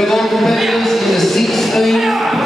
With all competitors in the sixth inning.